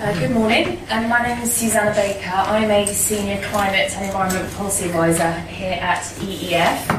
Uh, good morning, um, my name is Susanne Baker. I'm a Senior Climate and Environment Policy Advisor here at EEF.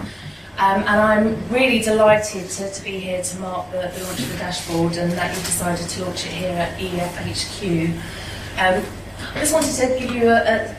Um, and I'm really delighted to, to, be here to mark the, the, launch of the dashboard and that you decided to launch it here at EEF HQ. Um, I just wanted to give you a, a,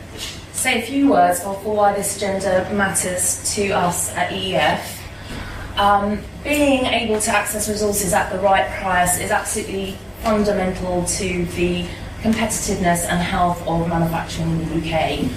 say a few words for, for why this agenda matters to us at EEF. Um, being able to access resources at the right price is absolutely fundamental to the competitiveness and health of manufacturing in the UK.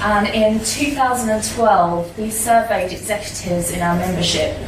And in 2012, we surveyed executives in our membership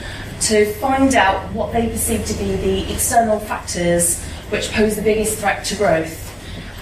to find out what they perceived to be the external factors which pose the biggest threat to growth.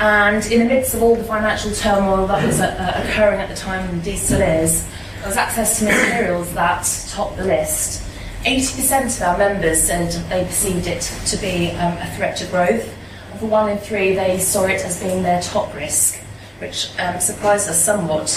And in the midst of all the financial turmoil that was uh, occurring at the time, and still is, there was access to materials that topped the list. 80% of our members said they perceived it to be um, a threat to growth. For one in three, they saw it as being their top risk, which um, surprised us somewhat.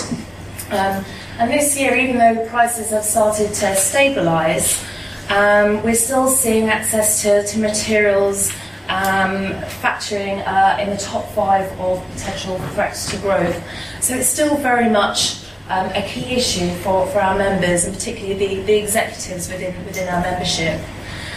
Um, and this year, even though prices have started to stabilise, um, we're still seeing access to, to materials um, factoring uh, in the top five of potential threats to growth. So it's still very much um, a key issue for, for our members, and particularly the, the executives within, within our membership.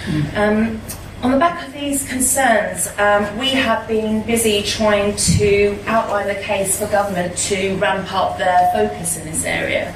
Mm. Um, on the back of these concerns, um, we have been busy trying to outline the case for government to ramp up their focus in this area.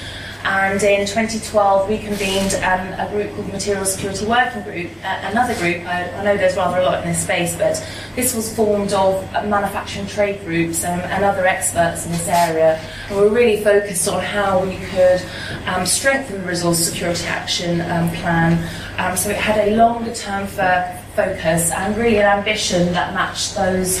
And in 2012, we convened um, a group called the Material Security Working Group, uh, another group. I, I, know there's rather a lot in this space, but this was formed of uh, manufacturing trade groups um, and other experts in this area. And we're really focused on how we could um, strengthen the resource security action um, plan. Um, so it had a longer term focus and really an ambition that matched those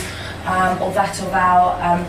um, or that of our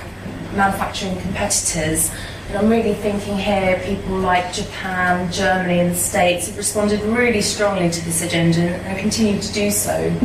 manufacturing competitors. And I'm really thinking here people like Japan, Germany, and the States have responded really strongly to this agenda and continue to do so.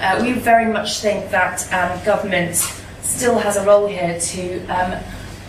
Uh, we very much think that um, government still has a role here to um,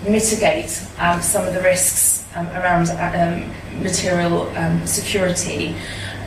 mitigate um, some of the risks um, around um, material um, security,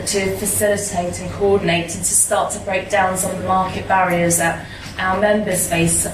to facilitate and coordinate, and to start to break down some of the market barriers that our members face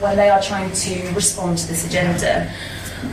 when they are trying to respond to this agenda.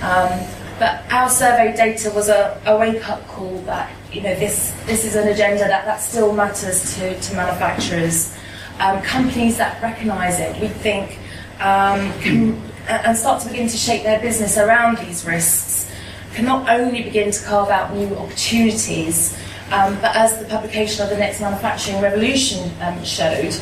Um, but our survey data was a, a wake-up call that you know this this is an agenda that, that still matters to, to manufacturers. Um, companies that recognise it, we think, um, can, and start to begin to shape their business around these risks, can not only begin to carve out new opportunities, um, but as the publication of the Next Manufacturing Revolution um, showed,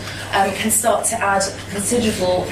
um, can start to add considerable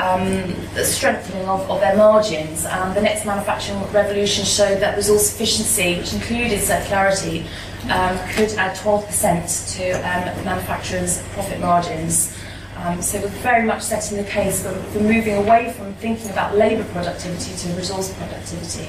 um, strengthening of, of, their margins. Um, the next manufacturing revolution showed that resource efficiency, which included circularity, um, could add 12% to um, manufacturers' profit margins. Um, so we're very much setting the case for, for moving away from thinking about labour productivity to resource productivity.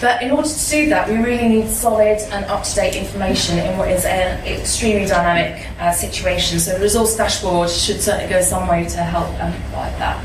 But in order to do that, we really need solid and up-to-date information in what is an extremely dynamic uh, situation. So the resource dashboard should certainly go some way to help um, provide that.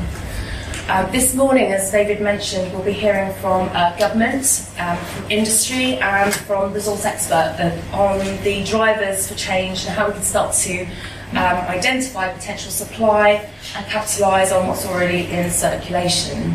Uh, this morning, as David mentioned, we'll be hearing from uh, government, um, from industry, and from resource expert uh, on the drivers for change and how we can start to um, identify potential supply and capitalise on what's already in circulation.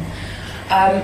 Um,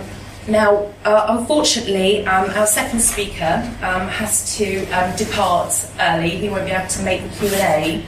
now, uh, unfortunately, um, our second speaker um, has to um, depart early. He won't be able to make the Q&A.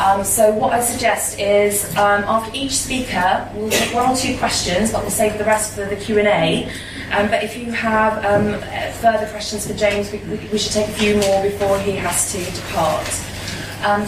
Um, so what I suggest is, um, after each speaker, we'll take one or two questions, but we'll save the rest for the Q&A. Um, but if you have further questions for James, we, we, should take a few more before he has to depart.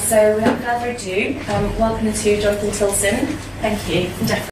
so without further ado, welcome to Jonathan Tilson. Thank you.